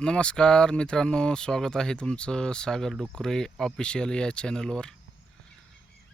नमस्कार मित्रांनो स्वागत आहे तुमचं सागर डुकरे ऑफिशियल या चॅनलवर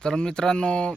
तर मित्रांनो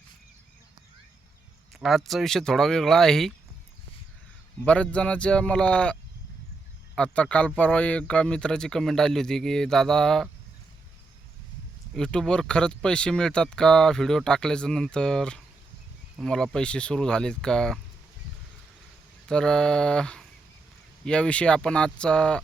आजचा विषय थोडा वेगळा आहे. बऱ्याच जणांच्या मला आत्ता काल परवा एका मित्राची कमेंट आली होती की दादा यूट्यूबवर खरंच पैसे मिळतात का? व्हिडिओ टाकल्याच्या नंतर मला पैसे सुरू झालेत का? तर याविषयी आपण आजचा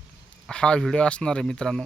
हा व्हिडिओ असणार आहे मित्रांनो.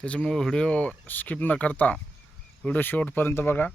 त्याच्यामुळे व्हिडिओ स्किप न करता व्हिडिओ शेवटपर्यंत बघा.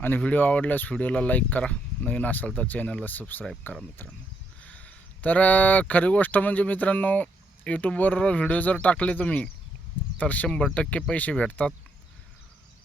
आणि व्हिडिओ आवडल्यास व्हिडिओला लाईक करा. नवीन असाल तर चॅनलला सबस्क्राईब करा मित्रांनो. तर खरी गोष्ट म्हणजे मित्रांनो यूट्यूबवर व्हिडिओ जर टाकले तुम्ही तर शंभर टक्के पैसे भेटतात.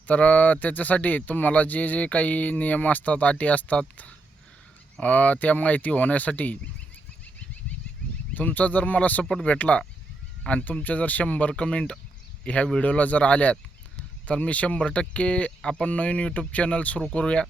तर त्याच्यासाठी तुम्हाला जे जे काही नियम असतात अटी असतात त्या माहिती होण्यासाठी तुमचा जर मला सपोर्ट भेटला आणि तुमच्या जर शंभर कमेंट ह्या व्हिडिओला जर आल्यात तर मी शंभर टक्के आपण नवीन यूट्यूब चॅनल सुरू करूया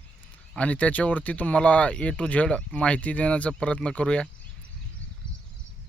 आणि त्याच्यावरती तुम्हाला ए टू झेड माहिती देण्याचा प्रयत्न करूया.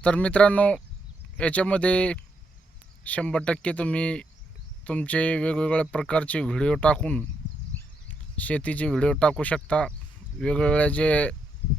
तर मित्रांनो याच्यामध्ये शंभर टक्के तुम्ही तुमचे वेगवेगळ्या प्रकारचे व्हिडिओ टाकून शेतीचे व्हिडिओ टाकू शकता. वेगवेगळ्या जे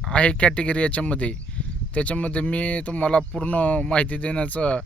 आहे कॅटेगरी याच्यामध्ये त्याच्यामध्ये मी तुम्हाला पूर्ण माहिती देण्याचा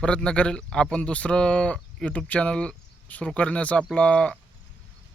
प्रयत्न करेल आपण दुसरं यूट्यूब चॅनल सुरू करण्याचा आपला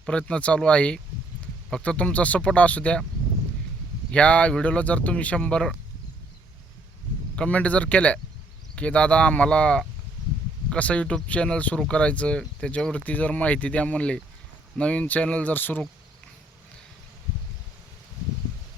प्रयत्न चालू आहे. फक्त तुमचा सपोर्ट असू द्या. ह्या व्हिडिओला जर तुम्ही शंभर कमेंट जर केल्या की दादा आम्हाला कसं यूट्यूब चॅनल सुरू करायचं त्याच्यावरती जर माहिती द्या म्हणले नवीन चॅनल जर सुरू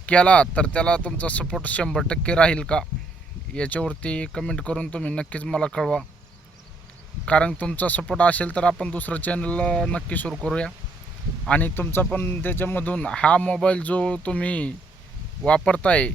केला तर त्याला तुमचा सपोर्ट शंभर टक्के राहील का? याच्यावरती कमेंट करून तुम्ही नक्कीच मला कळवा. कारण तुमचा सपोर्ट असेल तर आपण दुसरं चॅनल नक्की सुरू करूया. आणि तुमचा पण त्याच्यामधून हा मोबाईल जो तुम्ही वापरताय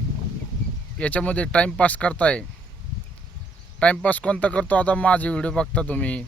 याच्यामध्ये टाईमपास करताय. टाईमपास कोणता करतो? आता माझे व्हिडिओ बघता तुम्ही.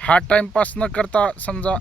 हा टाईमपास न करता समजा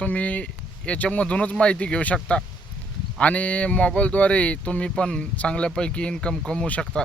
तुम्ही याच्यामधूनच माहिती घेऊ शकता. आणि मोबाईलद्वारे तुम्ही पण चांगल्यापैकी इन्कम कमवू शकता.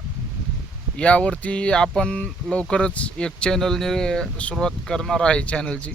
यावरती आपण लवकरच एक चॅनलने सुरुवात करणार आहे चॅनलची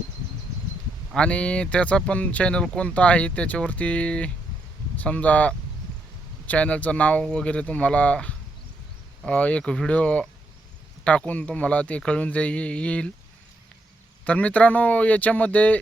आणि त्याचा पण चॅनल कोणता आहे त्याच्यावरती समजा चॅनलचं नाव वगैरे तुम्हाला एक व्हिडिओ टाकून तुम्हाला ते कळून जे येईल. तर मित्रांनो याच्यामध्ये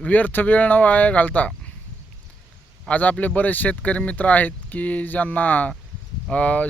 व्यर्थ वेळ न वाया घालता आज आपले बरेच शेतकरी मित्र आहेत की ज्यांना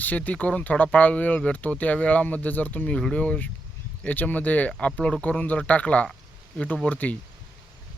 शेती करून थोडाफार वेळ भेटतो. त्या वेळामध्ये जर तुम्ही व्हिडिओ याच्यामध्ये अपलोड करून जर टाकला यूट्यूबवरती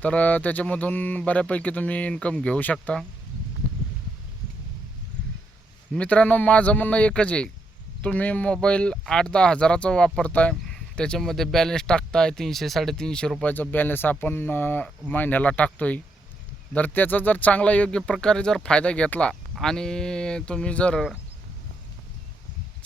तर त्याच्यामधून बऱ्यापैकी तुम्ही इन्कम घेऊ शकता. मित्रांनो माझं म्हणणं एकच आहे. तुम्ही मोबाईल आठ दहा हजाराचा वापरताय त्याच्यामध्ये बॅलन्स टाकताय तीनशे साडेतीनशे रुपयाचा बॅलन्स आपण महिन्याला टाकतोय. जर त्याचा जर चांगला योग्य प्रकारे जर फायदा घेतला आणि तुम्ही जर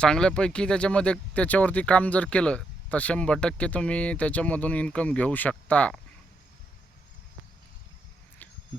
चांगल्यापैकी त्याच्यामध्ये त्याच्यावरती काम जर केलं तर शंभर टक्के तुम्ही त्याच्यामधून इन्कम घेऊ शकता.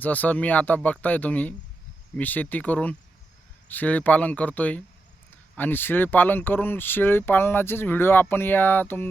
जसं मी आता बघताय तुम्ही मी शेती करून शेळीपालन करतो आहे आणि शेळीपालन करून शेळीपालनाचेच व्हिडिओ आपण या तुम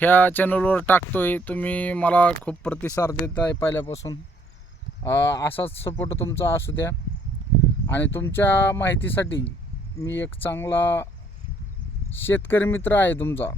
ह्या चॅनलवर टाकतो आहे तुम्ही मला खूप प्रतिसाद देत आहे पहिल्यापासून असाच सपोर्ट तुमचा असू द्या. आणि तुमच्या माहितीसाठी मी एक चांगला शेतकरी मित्र आहे तुमचा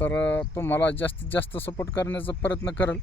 तर तुम्हाला जास्तीत जास्त सपोर्ट करण्याचा प्रयत्न करेल.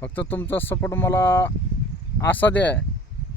फक्त तुमचा सपोर्ट मला असा द्या.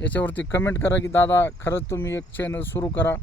याच्यावरती कमेंट करा की दादा खरंच तुम्ही एक चॅनल सुरू करा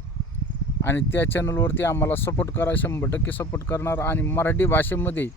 आणि त्या चॅनलवरती आम्हाला सपोर्ट करा शंभर टक्के सपोर्ट करणार आणि मराठी भाषेमध्ये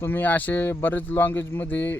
तुम्ही असे बरेच लँग्वेजमध्ये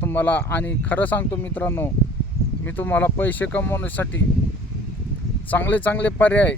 तुम्हाला आणि खरं सांगतो मित्रांनो मी तुम्हाला पैसे कमवण्यासाठी चांगले चांगले पर्याय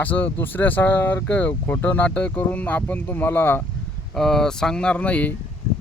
असं दुसऱ्यासारखं खोटं नाटक करून आपण तुम्हाला सांगणार नाही.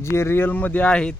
जे रिअलमध्ये आहेत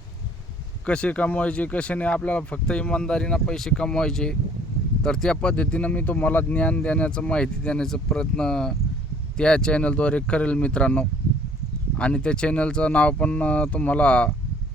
कसे कमवायचे कसे नाही आपल्याला फक्त इमानदारीनं पैसे कमवायचे. तर त्या पद्धतीनं मी तुम्हाला ज्ञान देण्याचं माहिती देण्याचा प्रयत्न त्या चॅनलद्वारे करेल मित्रांनो. आणि त्या चॅनलचं नाव पण तुम्हाला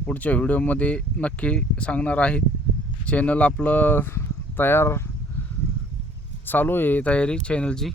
पुढच्या व्हिडिओमध्ये नक्की सांगणार आहे. चॅनल आपलं तयार चालू आहे तयारी चॅनलची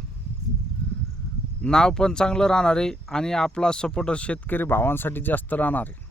नाव पण चांगलं राहणार आहे आणि आपला सपोर्ट शेतकरी भावांसाठी जास्त राहणार आहे.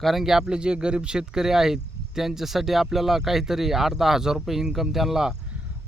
कारण की आपले जे गरीब शेतकरी आहेत त्यांच्यासाठी आपल्याला काहीतरी आठ दहा हजार रुपये इन्कम त्यांना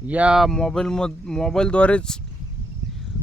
या मोबाईलम मोबाईलद्वारेच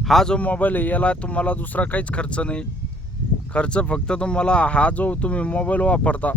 हा जो मोबाईल आहे याला तुम्हाला दुसरा काहीच खर्च नाही. खर्च फक्त तुम्हाला हा जो तुम्ही मोबाईल वापरता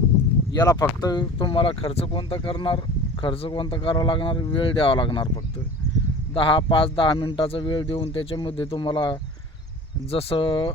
याला फक्त तुम्हाला खर्च कोणता करणार? खर्च कोणता करावा लागणार? वेळ द्यावा लागणार फक्त. दहा पाच दहा मिनटाचा वेळ देऊन त्याच्यामध्ये तुम्हाला जसं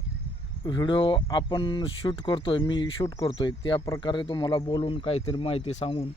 व्हिडिओ आपण शूट करतो आहे मी शूट करतो आहे त्या प्रकारे तुम्हाला बोलून काहीतरी माहिती सांगून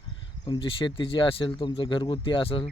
तुमची शेती जी असेल तुमचं घरगुती असेल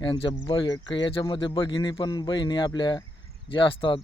यांच्या बघ याच्यामध्ये बघिनी पण बहिणी आपल्या ज्या असतात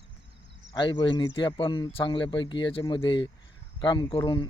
आई बहिणी त्या पण चांगल्यापैकी याच्यामध्ये काम करून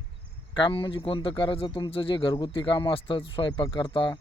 काम म्हणजे कोणतं करायचं? तुमचं जे घरगुती काम असतं स्वयंपाक करता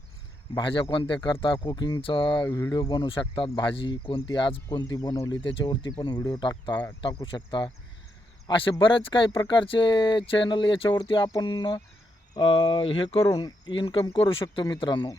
भाज्या कोणत्या करता कुकिंगचा व्हिडिओ बनवू शकतात भाजी कोणती आज कोणती बनवली त्याच्यावरती पण व्हिडिओ टाकता टाकू शकता. असे बरेच काही प्रकारचे चॅनल याच्यावरती आपण हे करून इन्कम करू शकतो मित्रांनो.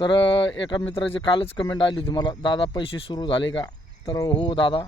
तर एका मित्राची कालच कमेंट आली होती मला दादा पैसे सुरू झाले का? तर हो दादा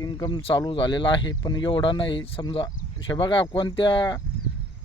इन्कम चालू झालेला आहे पण एवढा नाही. समजा हे बघा कोणत्या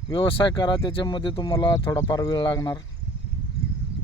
व्यवसाय करा त्याच्यामध्ये तुम्हाला थोडाफार वेळ लागणार.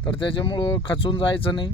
तर त्याच्यामुळं खचून जायचं नाही.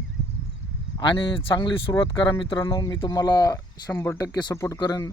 आणि चांगली सुरुवात करा मित्रांनो. मी तुम्हाला शंभर टक्के सपोर्ट करेन.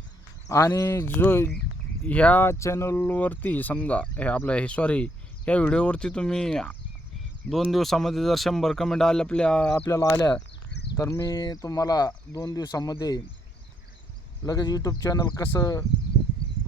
आणि जो ह्या चॅनलवरती समजा हे आपल्या हे सॉरी ह्या व्हिडिओवरती तुम्ही दोन दिवसामध्ये जर शंभर कमेंट आल्या आपल्या आपल्याला आल्या तर मी तुम्हाला दोन दिवसामध्ये लगेच यूट्यूब चॅनल कसं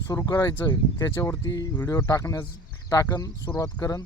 सुरू करायचं आहे त्याच्यावरती व्हिडिओ टाकण्यास टाकन सुरुवात करन.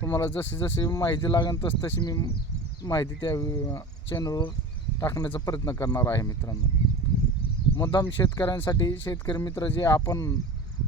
तुम्हाला जशी जशी माहिती लागेल तस तशी मी माहिती त्या चॅनलवर टाकण्याचा प्रयत्न करणार आहे मित्रांनो. मुद्दाम शेतकऱ्यांसाठी शेतकरी मित्र जे आपण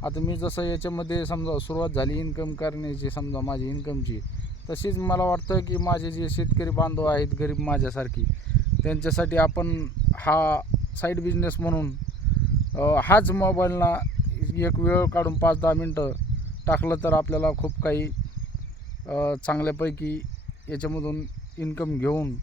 आता मी जसं याच्यामध्ये समजा सुरुवात झाली इन्कम करण्याची समजा माझी इन्कमची तशीच मला वाटतं की माझे जे शेतकरी बांधव आहेत गरीब माझ्यासारखी त्यांच्यासाठी आपण हा साईड बिझनेस म्हणून हाच मोबाईलला एक वेळ काढून पाच दहा मिनटं टाकलं तर आपल्याला खूप काही चांगल्यापैकी याच्यामधून इन्कम घेऊन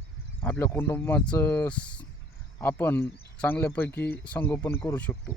आपल्या कुटुंबाचं आपण चांगल्यापैकी संगोपन करू शकतो.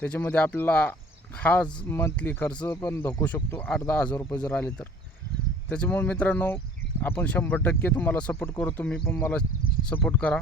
त्याच्यामध्ये आपल्याला खास मंथली खर्च पण धोकू शकतो आठ दहा हजार रुपये जर आले तर. त्याच्यामुळे मित्रांनो आपण शंभर टक्के तुम्हाला सपोर्ट करू तुम्ही पण मला सपोर्ट करा.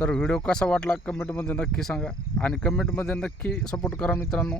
तर व्हिडिओ कसा वाटला कमेंटमध्ये नक्की सांगा. आणि कमेंटमध्ये नक्की सपोर्ट करा मित्रांनो.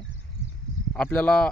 आपल्याला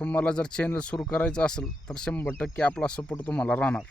तुम्हाला जर चॅनल सुरू करायचं असेल तर शंभर टक्के आपला सपोर्ट तुम्हाला राहणार.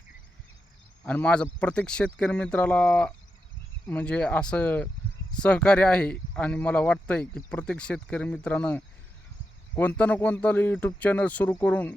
आणि माझं प्रत्येक शेतकरी मित्राला म्हणजे असं सहकार्य आहे आणि मला वाटतं आहे की प्रत्येक शेतकरी मित्रानं कोणतं ना कोणतं यूट्यूब चॅनल सुरू करून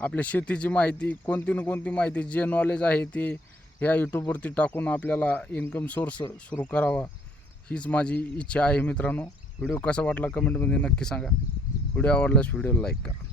आपल्या शेतीची माहिती कोणती ना कोणती माहिती जे नॉलेज आहे ते ह्या यूट्यूबवरती टाकून आपल्याला इन्कम सोर्स सुरू करावा. हीच माझी इच्छा आहे मित्रांनो. व्हिडिओ कसा वाटला कमेंटमध्ये नक्की सांगा. व्हिडिओ आवडल्यास व्हिडिओला लाईक करा.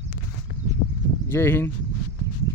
जय हिंद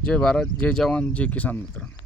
जय भारत जय जवान जय किसान मित्रांनो.